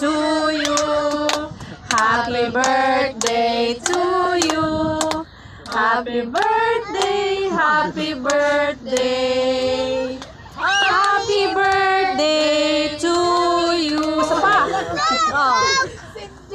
to you. Happy birthday to you. Happy birthday, happy birthday. Happy birthday to you. Isa pa. Oh.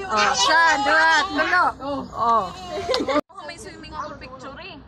Oh, siya, dua, tulo. Oh. May swimming pool picture eh.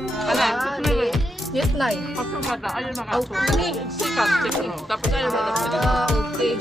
Ano pa yung, pa yung... Mapaso. Binet. Ay, Suy, nag-una-una. Ala, yes, Nay. pagsugata, ayun mga Oh, kani. Sikap, technique. Tapos ayun mga Ah, okay.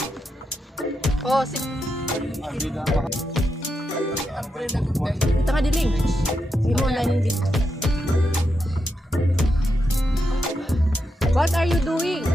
Oh, si... Ito ka diling. Imo na hindi. What are you doing?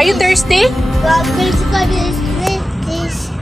Are you thirsty?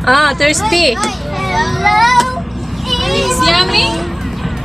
Ah, thirsty. Hello? It's yummy?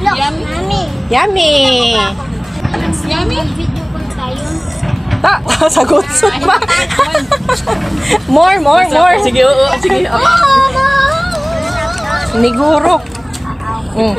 Look, Mami. Yummy. It's yummy? Ta, sagot sud pa. more, more, more. Sige, oo, sige. Ako, Niguro. Mm.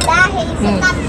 Dahil sa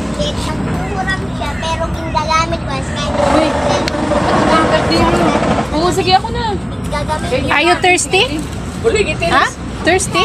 sige ako na. Are you thirsty? Uli, gitin. Ha? Thirsty?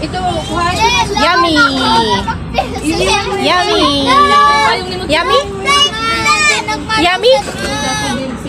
Ito, kuha Yummy. Yummy. Yummy? Yummy?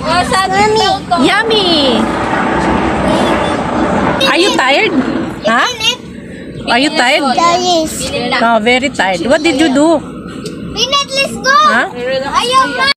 Oh, to. Yummy. Are you tired? Ha? Are you tired? Yes. No, very tired. What did you do? Binet, let's go! Ha? Ayaw ma!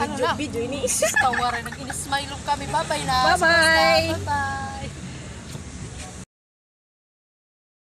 Ano na? Video ini. Tawaran. Nag-smile kami. Bye-bye na. Bye-bye. Bye-bye.